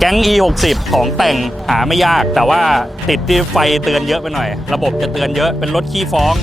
แก๊ง e 6 0 ของแต่งหาไม่ยาก แต่ว่าติดที่ไฟเตือนเยอะไปหน่อย ระบบจะเตือนเยอะเป็นรถขี้ฟ้อง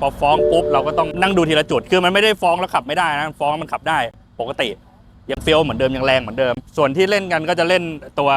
พอฟ้องปุ๊บเราก็ต้องนั่งดูทีละจุด คือมันไม่ได้ฟ้องแล้วขับไม่ได้นะฟ้องมันขับได้ปกติ ยังเฟี้ยวเหมือนเดิมยังแรงเหมือนเดิม ส่วนที่เล่นกันก็จะเล่นตัว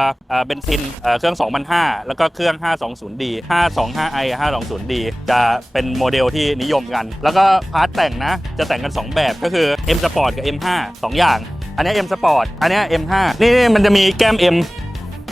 เบนซินเครื่อง 2005 แล้วก็เครื่อง 520D 525i 520D จะเป็นโมเดลที่นิยมกัน แล้วก็พาร์ทแต่งนะ จะแต่งกัน 2 แบบก็คือ M Sport กับ M5 2 อย่าง อันนี้ M Sport อันนี้ M5 นี่นี่มันจะมีแก้ม M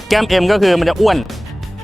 แก้ม M ก็คือมันจะอ้วน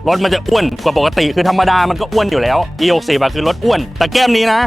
รถมันจะอ้วนกว่าปกติคือธรรมดามันก็อ้วนอยู่แล้ว E60 อะคือรถอ้วน แต่แก้มนี้นะ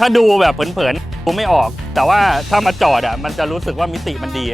ถ้าดูแบบเผินๆ ไม่ออก แต่ว่าถ้ามาจอดอะมันจะรู้สึกว่ามิติมันดี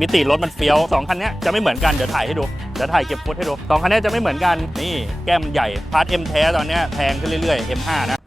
มิติรถมันเฟี้ยวสองคันนี้จะไม่เหมือนกันเดี๋ยวถ่ายให้ดูเดี๋ยวถ่ายเก็บฟุตให้ดูสองคันนี้จะไม่เหมือนกันนี่แก้มมันใหญ่พาร์ท M แท้ตอนนี้แพงขึ้นเรื่อยๆ M5 นะ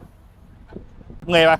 เงยปะ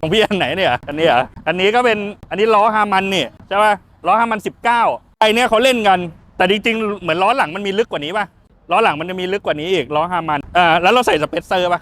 ของพี่อันไหนเนี่ยอันนี้เหรออันนี้ก็เป็นอันนี้ล้อฮามันนี่ใช่ปะล้อฮามัน 19ไอเนี้ยเขาเล่นกัน แต่จริงๆเหมือนล้อหลังมันมีลึกกว่านี้ปะล้อหลังมันจะมีลึกกว่านี้อีกล้อฮามันอ่าแล้วเราใส่สเปซเซอร์ปะ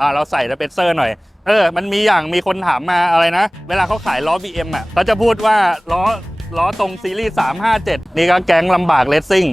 อ่าเราใส่สเปเซอร์หน่อย เออ มันมีอย่างมีคนถามมาอะไรนะ เวลาเขาขายล้อ BM อะเขาจะพูดว่าล้อล้อตรงซีรีส์357 นี่ก็แก๊งลำบากเลสซิ่ง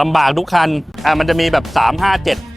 ลำบากทุกคัน อ่ามันจะมีแบบ 357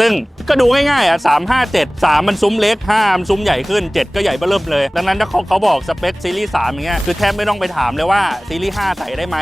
ซึ่งก็ดูง่ายๆอะ357 3มันซุ้มเล็ก5มันซุ้มใหญ่ขึ้น7ก็ใหญ่เบ้อเริ่มเลย ดังนั้นถ้าเขาเขาบอกสเปคซีรีส์3อย่างเงี้ยคือแทบไม่ต้องไปถามเลยว่าซีรีส์5ใส่ได้ไหม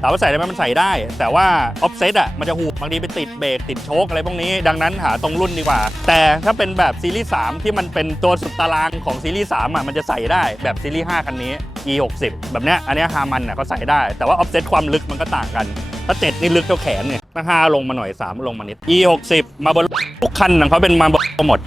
ถามว่าใส่ได้ไหมมันใส่ได้ แต่ว่าออฟเซตอะมันจะหูบางทีไปติดเบรกติดโชคอะไรพวกนี้ดังนั้นหาตรงรุ่นดีกว่า แต่ถ้าเป็นแบบซีรีส์3ที่มันเป็นตัวสุดตารางของซีรีส์3อะมันจะใส่ได้แบบซีรีส์5คันนี้ e 6 0แบบเนี้ยอันนี้ฮามันอะก็ใส่ได้แต่ว่าออฟเซตความลึกมันก็ต่างกันถ้าเจ็ดนี่ลึกเท่าแขนเนี่ ยถ้าห้าลงมาหน่อยสามลงมานิด e 6 0มาบนทุกคันของเขาเป็นมาบนหมด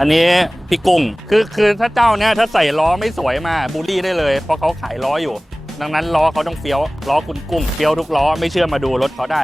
อันนี้พี่กุ้งคือคือถ้าเจ้าเนี้ยถ้าใส่ล้อไม่สวยมาบูลลี่ได้เลยเพราะเขาขายล้ออยู่ ดังนั้นล้อเขาต้องเฟี้ยวล้อคุณกุ้งเฟี้ยวทุกล้อไม่เชื่อมาดูรถเขาได้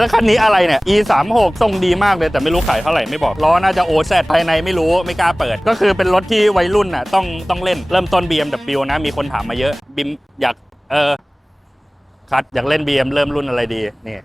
แล้วคันนี้อะไรเนี่ย e 3 6ทรงดีมากเลยแต่ไม่รู้ขายเท่าไหร่ไม่บอกล้อน่าจะ OZ ภายในไม่รู้ไม่กล้าเปิด ก็คือเป็นรถที่วัยรุ่นน่ะต้องต้องเล่นเริ่มต้น BMW นะมีคนถามมาเยอะบิมอยากเออคัดอยากเล่น BM เริ่มรุ่นอะไรดีนี่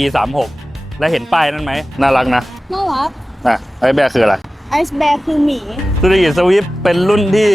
e 3 6 แล้วเห็นป้ายนั่นไหมน่ารักนะน่ารักอะไอ้แบบคืออะไรไอซ์แบร์คือหมีซูซูกิสวิฟเป็นรุ่นที่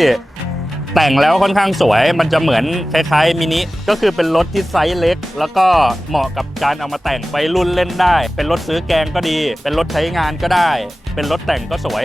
แต่งแล้วค่อนข้างสวย มันจะเหมือนคล้ายๆมินิ ก็คือเป็นรถที่ไซส์เล็ก แล้วก็เหมาะกับการเอามาแต่งไปรุ่นเล่นได้ เป็นรถซื้อแกงก็ดี เป็นรถใช้งานก็ได้ เป็นรถแต่งก็สวย